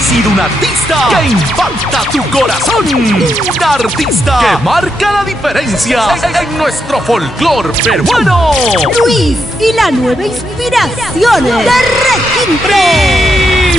nacido un artista que impacta tu corazón. Un artista que marca la diferencia en, nuestro folclor peruano. Luis y la nueva inspiración de Requinto.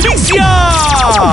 ¡Primicia!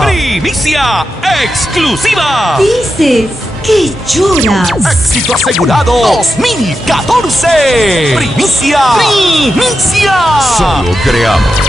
¡Primicia! ¡Exclusiva! Dices que lloras. Éxito asegurado 2014. Primicia. Primicia. Solo creamos.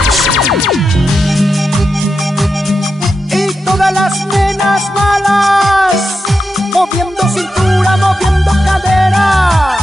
Las nenas malas, moviendo cintura, moviendo cadera.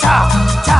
Cha, cha,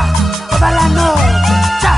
toda la noche, cha,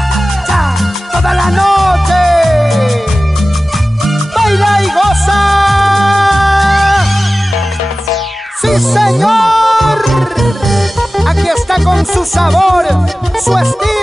cha, toda la noche. Baila y goza. Sí, señor. Aquí está con su sabor, su estilo,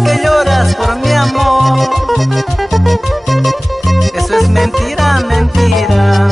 que lloras por mi amor. Eso es mentira, mentira.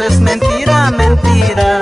Eso es mentira, mentira.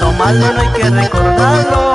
Lo malo no hay que recordarlo.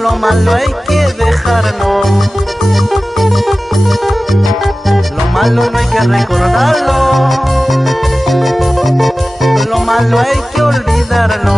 Lo malo hay que dejarlo. Lo malo no que recordarlo. Lo malo hay que olvidarlo.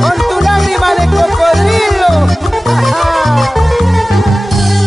con tu lágrima de cocodrilo.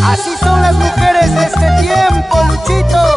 Así son las mujeres de este tiempo, Luchito.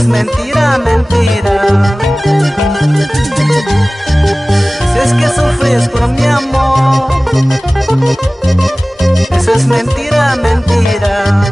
Es mentira, mentira. Si es que sufres por mi amor, eso es mentira, mentira.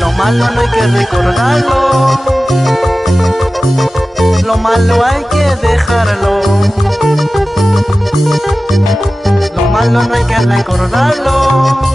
Lo malo no hay que recordarlo, lo malo hay que dejarlo. Lo malo no hay que recordarlo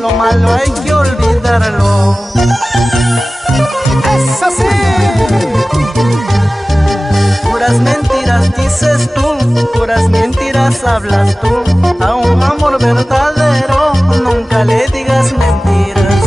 lo malo hay que olvidarlo. Es así. Puras mentiras dices tú, puras mentiras hablas tú. A un amor verdadero nunca le digas mentiras.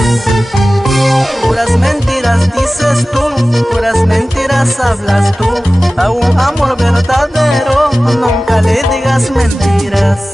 Puras mentiras dices tú, puras mentiras hablas tú. A un amor verdadero nunca le digas mentiras.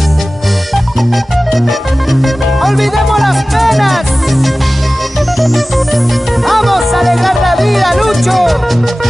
Lucho, de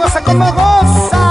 goza como goza.